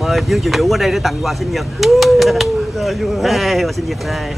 mời Dương Triệu Vũ qua đây để tặng quà sinh nhật Trời vui đây quà sinh nhật đây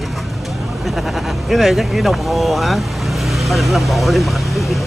Cái này chắc cái đồng hồ hả? Thôi đừng làm bộ đi mà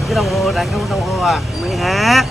Cái đồng hồ đang cái đồng hồ à? Mày hát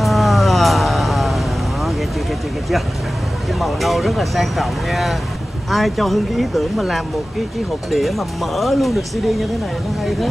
À. Ghê chưa, ghê chưa, ghê chưa Cái màu nâu rất là sang trọng nha. Ai cho Hưng cái ý tưởng mà làm một cái cái hộp đĩa mà mở luôn được CD như thế này nó hay thế.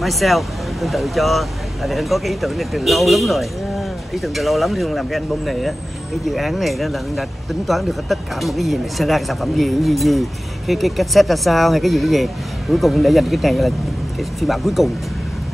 Myself, Hưng tự cho Tại vì Hưng có cái ý tưởng này từ lâu lắm rồi Yeah. Ý tưởng từ lâu lắm thì Hưng làm cái album này á. Cái dự án này đó là Hưng đã tính toán được hết tất cả một cái gì này sẽ ra cái sản phẩm gì cái gì gì cái cái cassette ra sao hay cái gì cái gì. Cuối cùng để dành cái này là cái phiên bản cuối cùng.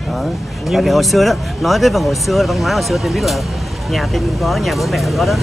Đó. Nhưng vì hồi xưa đó nói tới vào hồi xưa văn hóa hồi xưa tôi biết là nhà cũng có nhà bố mẹ cũng có đó.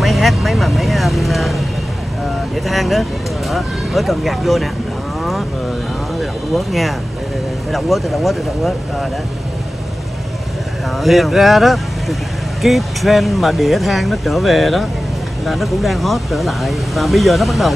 Máy hát máy mà máy um, uh, để than đó. Đó mới cầm gạt vô nè. Đó. Đó tự động quất nha. Tự động quất tự động quất tự động quất. Rồi đó. Đó Thiệt ra đó cái trend mà đĩa than nó trở về đó là nó cũng đang hot trở lại và bây giờ nó bắt đầu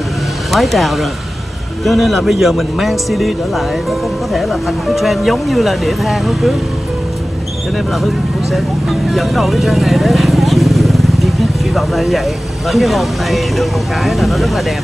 thoái trào rồi. Cho nên là bây giờ mình mang CD trở lại nó không có thể là thành cái trend giống như là đĩa than lúc trước. Cho nên là Hưng cũng sẽ dẫn đầu cái trend này đấy. Hy vọng là như vậy. Và cái hộp này được một cái là nó rất là đẹp.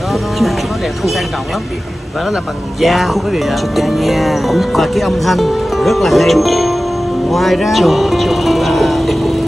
Nó nó, nó đẹp nó sang trọng lắm. Và nó là bằng da quý vị ạ. Nha nha và cái âm thanh rất là hay ngoài ra là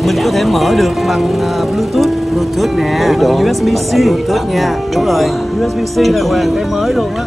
mình có thể mở được bằng à, bluetooth. Bluetooth nè bằng USB-C bluetooth nha. Đúng rồi. USB-C là hoàn cái mới luôn á.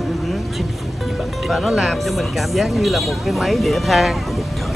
Và nó làm cho mình cảm giác như là một cái máy đĩa than.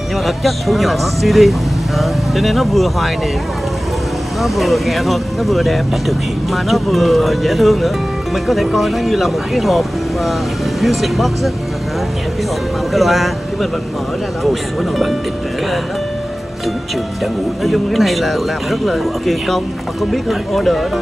Nhưng mà thực chất Thu nhỏ. CD Ờ, cho nên nó vừa hoài niệm nó vừa nghệ thuật nó vừa đẹp. Mà nó vừa dễ thương nữa mình có thể coi nó như là một cái hộp uh, music box á. Một cái hộp mà cái loa. khi mình mình mở ra nó vô số những bản tình ca lên đó. Tưởng chừng đã ngủ nói chung cái này là làm rất là kỳ công mà không biết hơn order ở đâu.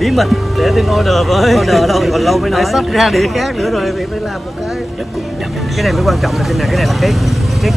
Bí mật để tin order với. Order đâu còn lâu mới nói. Sắp ra đĩa khác nữa rồi thì phải làm một cái. Cái này mới quan trọng là cái này cái này là cái cái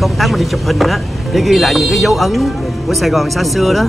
công tác mà đi chụp hình á để ghi lại những cái dấu ấn của Sài Gòn xa xưa đó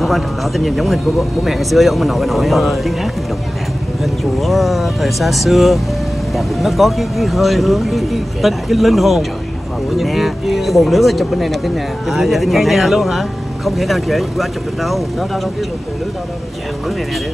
nó quan trọng đó tình nhìn giống hình của bố, bố mẹ ngày xưa giống mình nội bà nội Đúng không rồi. tiếng hát đồng đàn hình của thời xa xưa nó có cái cái hơi hướng cái cái tinh cái linh hồn của những nè. cái cái, cái bồn nước là chụp bên này nè bên nè à, bên bên cái nhà luôn hả? Không thể nào dễ qua chụp được đâu. Đâu đâu đâu cái bồn nước đâu đâu bồn nước này nè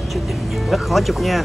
rất khó chụp nha.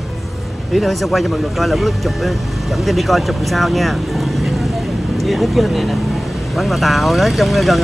Tí nữa sẽ quay cho mọi người coi là lúc chụp á, dẫn tin đi coi chụp làm sao nha. Như cái hình này nè. Quán bà Tàu đó trong gần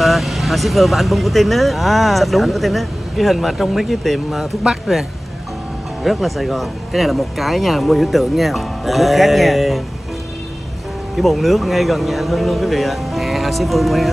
Hà Sĩ Phường và album của Tin á. À sắp đúng. đúng của Tin á cái hình mà trong mấy cái tiệm à, thuốc bắc này rất là Sài Gòn. Cái này là một cái nha một biểu tượng nha. Một nước khác nha. Cái bồn nước ngay gần nhà anh Hưng luôn quý vị ạ. Nè Hà Sĩ Phường quay á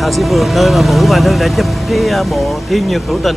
Hào Sĩ Phường nơi mà Vũ và Hưng đã chụp cái à, bộ Thiên Nhược Hữu Tình.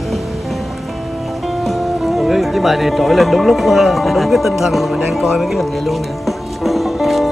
Ủa, cái, bài này trỗi lên đúng lúc đúng cái tinh thần mà mình đang coi mấy cái hình này luôn nè.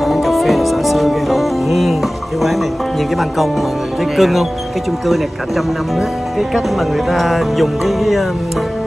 Quán cà phê là xa xưa ghê không ừ, cái quán này. Nhìn cái ban công mà người thấy Nè, cưng không? Cái chung cư này cả trăm năm á. Cái cách mà người ta dùng cái cái, um,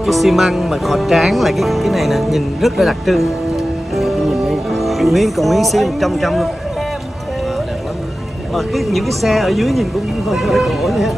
cái xi măng mà họ tráng lại cái cái này nè nhìn rất là đặc trưng. Nhìn còn nguyên còn nguyên xi một trăm trăm luôn. Đẹp lắm mà cái những cái xe ở dưới nhìn cũng hơi hơi cổ nha.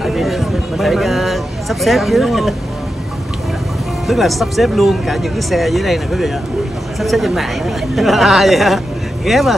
Tại vì mình phải uh, sắp xếp chứ. Tức là sắp xếp luôn cả những cái xe dưới đây nè quý vị ạ. Sắp xếp trên mạng. À vậy hả? Ghé mà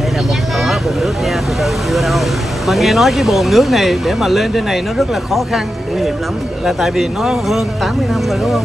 đây là một đó bồn nước nha từ từ chưa đâu. Mà nghe nói cái bồn nước này để mà lên trên này nó rất là khó khăn. Nguy hiểm lắm. Là tại vì nó hơn 80 năm rồi đúng không?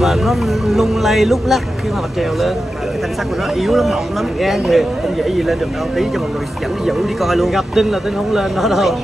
Và nó lung lay lúc lắc khi mà trèo lên. Cái thanh sắt của nó yếu lắm mỏng lắm. Gan thì không dễ gì lên được đâu tí cho mọi người dẫn đi giữ đi coi luôn. Gặp tin là tin không lên nó đâu.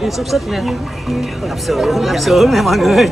Đi xúc xích nha lạp sườn lạp xưởng nè mọi người.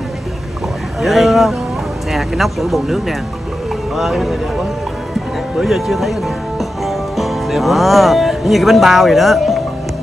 Dễ Đây. thương không? Nè cái nóc của bồn nước nè. Wow, cái này đẹp quá bữa giờ chưa thấy hình này. đẹp quá. Đó như cái bánh bao vậy đó.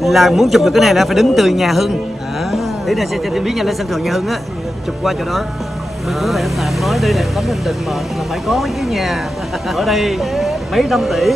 Là muốn chụp được cái này là phải đứng từ nhà hưng. À. Tí này sẽ cho tin biết nha lên sân thượng nhà hưng á. Chụp qua chỗ đó. Mình có thể tạm nói đây là tấm hình định mệnh là phải có cái nhà. Ở đây mấy trăm tỷ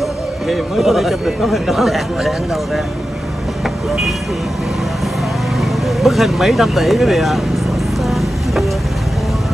thì mới có thể chụp được tấm hình đó. Đang đâu ra. Bức hình mấy trăm tỷ quý vị ạ.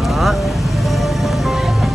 Đó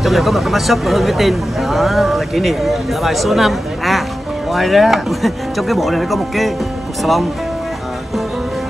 trong này có một cái mắt shop của hưng cái tin đó là kỷ niệm. Là bài số 5 à ngoài ra trong cái bộ này nó có một cái cục salon.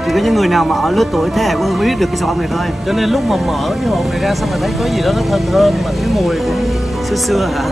Chỉ có những người nào mà ở lứa tuổi thế hệ của mới biết được cái salon này thôi. Cho nên lúc mà mở cái hộp này ra xong mình thấy có gì đó nó thơm thơm mà cái mùi cũng xưa xưa hả?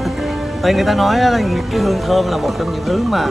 Tại người ta nói là cái hương thơm là một trong những thứ mà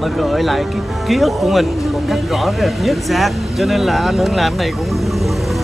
mà gợi lại cái ký ức của mình một cách rõ rệt nhất. Xác. Cho nên là anh Hưng làm cái này cũng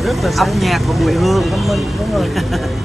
rất là âm nhạc và mùi hương. Thông minh đúng rồi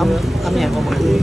âm âm nhạc mọi người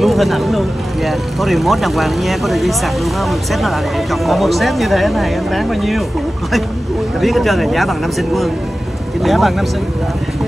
luôn hình ảnh luôn. Yeah. có remote đàng hoàng nha có đường dây sạc luôn á một set nó là để chọn còn một set như thế này anh bán bao nhiêu? Tôi biết hết trơn là giá bằng năm sinh của Hưng. Giá bằng năm sinh.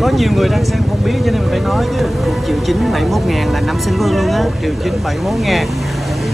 Có nhiều người đang xem không biết cho nên mình phải nói chứ. Một triệu chín bảy mốt ngàn là năm sinh của Hưng luôn á. Một triệu chín bảy mốt ngàn.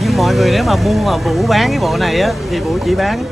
Nhưng mọi người nếu mà mua mà Vũ bán cái bộ này á thì Vũ chỉ bán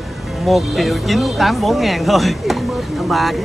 một triệu chín tám bốn ngàn thôi. Tháng ba chứ.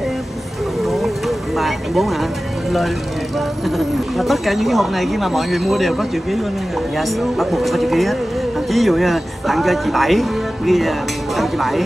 Tháng ba, tháng bốn hả? Lời và tất cả những cái hộp này khi mà mọi người mua đều có chữ ký luôn nha. Yes, bắt buộc có chữ ký hết. Thậm chí ví dụ như tặng cho chị Bảy Ghi là tặng chị Bảy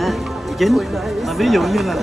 á, Chị Chín. Mà ví dụ như là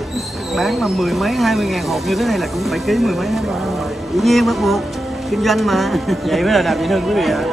bán mà mười mấy hai mươi ngàn hộp như thế này là cũng phải ký mười mấy hết rồi. Dĩ nhiên bắt buộc Kinh doanh mà. Vậy mới là đạp dĩ hương quý vị ạ.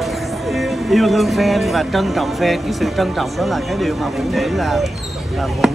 Yêu thương fan và trân trọng fan cái sự trân trọng đó là cái điều mà vũ nghĩ là là vũ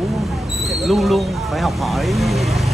luôn luôn phải học hỏi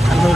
anh hưng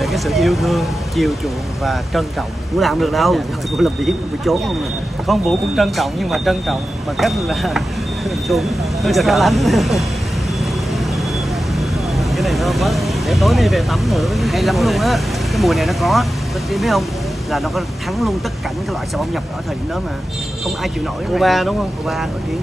về cái sự yêu thương chiều chuộng và trân trọng. Cũng làm được đâu? Cũng làm điểm, cũng trốn không mà con vũ cũng trân trọng nhưng mà trân trọng bằng cách là trốn. Hơi xa lánh. Cái này thơm quá để tối nay về tắm nữa. Hay lắm luôn á. Cái mùa này nó có biết biết không? Là nó có thắng luôn tất cả những cái loại xà bông nhập ở thời điểm đó mà Không ai chịu nổi cái cô này. ba đúng không? Cô ba nổi tiếng.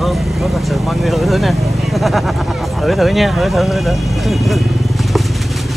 Thơm có thật sự mọi người thử thử nè. Thử thử nha thử thử thử thử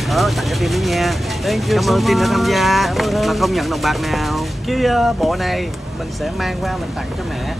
Đó, tặng cho Tiên đi nha. Thank you Cảm so ơn Tiên đã tham gia. Mà không nhận đồng bạc nào. Cái ờ, bộ này mình sẽ mang qua mình tặng cho mẹ.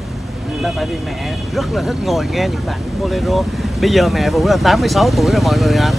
Là tại vì mẹ rất là thích ngồi nghe những bản bolero. Bây giờ mẹ vũ là 86 tuổi rồi mọi người ạ.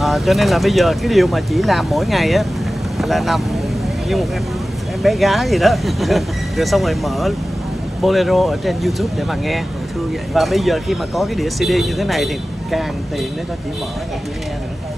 À, cho nên là bây giờ cái điều mà chỉ làm mỗi ngày á là nằm như một em em bé gái gì đó. Rồi xong rồi mở bolero ở trên youtube để mà nghe. Thương vậy. Và bây giờ khi mà có cái đĩa CD như thế này thì càng tiện để cho chị mở và chị nghe nữa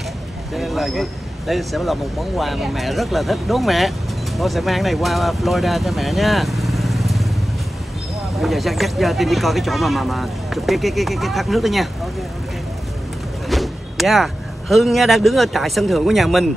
nên là cái đây sẽ là một món quà mà mẹ rất là thích đúng không mẹ con sẽ mang này qua Florida cho mẹ nha Bây giờ chắc chắc giờ Tiên đi coi cái chỗ mà mà mà chụp cái cái cái cái, cái thác nước đó nha Yeah, Hưng nha đang đứng ở tại sân thượng của nhà mình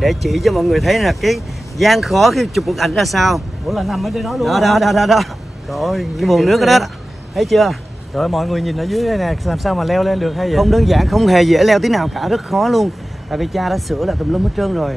để chỉ cho mọi người thấy là cái gian khó khi chụp một ảnh ra sao. Ủa là nằm ở trên đó luôn Đó đó đó đó đó. Rồi, Cái bồn nước đó, đó. Thấy chưa? Rồi mọi người nhìn ở dưới đây nè, làm sao mà leo lên được hay vậy? Không đơn giản, không hề dễ leo tí nào cả, rất khó luôn. Tại vì cha đã sửa lại tùm lum hết trơn rồi.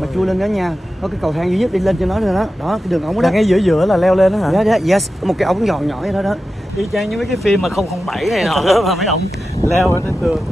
Mà chui lên đó nha, có cái cầu thang duy nhất đi lên cho nó rồi đó. Đó, cái đường ống đó. Là ngay giữa giữa là leo lên đó hả? Đó, đó, yes, có một cái ống giòn nhỏ vậy đó đó. Y chang như mấy cái phim mà 007 này nọ đó mà mấy ông leo lên trên tường.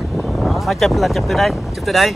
Mà chụp là chụp từ đây. Chụp từ đây.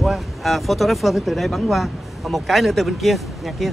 Qua. À, photographer phải từ đây bắn qua. Còn một cái nữa từ bên kia, nhà kia.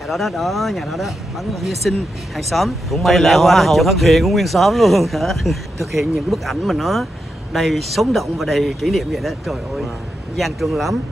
Nhà đó đó, đó, nhà đó đó, bắn hy sinh hàng xóm. Cũng may là hoa đó hậu thân thiện của nguyên xóm luôn. Đó, thực hiện những cái bức ảnh mà nó đầy sống động và đầy kỷ niệm vậy đó. Trời ơi Wow. gian truân lắm.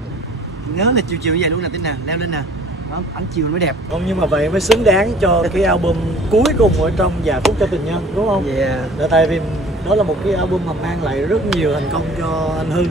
Nhớ là chiều chiều như vậy luôn nè tin nè leo lên nè. Đó ánh chiều nó mới đẹp. Không nhưng mà vậy mới xứng đáng cho cái album cuối cùng ở trong Già phút cho tình nhân đúng không? yeah. Là tại vì đó là một cái album mà mang lại rất nhiều thành công cho anh Hưng.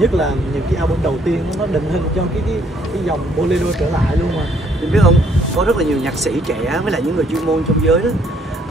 Nhất là những cái album đầu tiên nó định hình cho cái cái, cái dòng bolero trở lại luôn mà. Mình biết không có rất là nhiều nhạc sĩ trẻ với lại những người chuyên môn trong giới đó.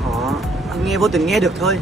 Họ nghe vô tình nghe được thôi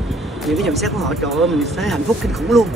những cái nhận xét của họ trời ơi mình thấy hạnh phúc kinh khủng luôn.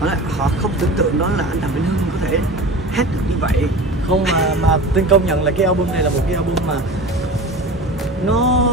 Họ, nói, họ không tưởng tượng đó là anh Đàm Vĩnh Hưng có thể hát được như vậy. Không mà mà tiên công nhận là cái album này là một cái album mà nó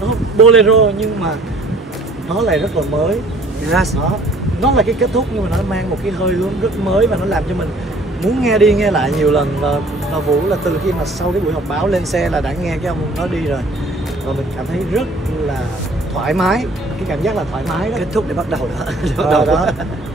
nó bolero nhưng mà nó lại rất là mới. Yes. đó. Nó là cái kết thúc nhưng mà nó mang một cái hơi hướng rất mới và nó làm cho mình muốn nghe đi nghe lại nhiều lần. Và, và vũ là từ khi mà sau cái buổi họp báo lên xe là đã nghe cái album đó đi rồi. Và mình cảm thấy rất là thoải mái. Cái cảm giác là thoải mái đó. Kết thúc để bắt đầu đó. Bắt Ờ, đầu đó.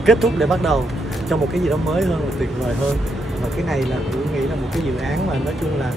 Kết thúc để bắt đầu cho một cái gì đó mới hơn và tuyệt vời hơn. Và cái này là tôi nghĩ là một cái dự án mà nói chung là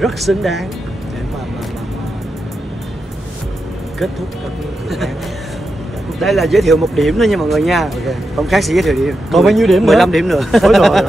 rất xứng đáng để mà mà, mà, mà kết thúc cho cái dự án. Đây là giới thiệu một điểm thôi nha mọi người nha. Ok. không khác sẽ giới thiệu điểm. Còn bao nhiêu điểm nữa? 15 điểm nữa. Ôi trời ơi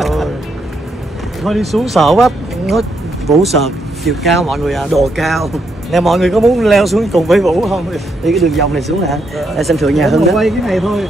thôi đi xuống sợ quá. Nó vũ sợ chiều cao mọi người à độ cao nè mọi người có muốn leo xuống cùng với vũ không? Đi cái đường vòng này xuống hả là sân thượng nhà Để mà đó. quay cái này thôi.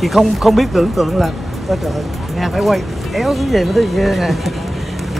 Thì không không biết tưởng tượng là ôi trời nhà phải quay éo xuống về mới thấy ghê nè.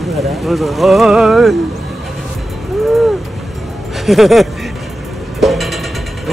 Đúng rồi đó. Ôi trời ơi.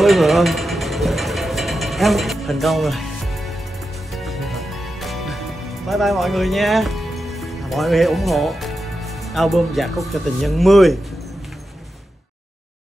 Ôi trời ơi. Em thành công rồi. Bye bye mọi người nha. Mọi người ủng hộ album Dạ khúc cho tình nhân 10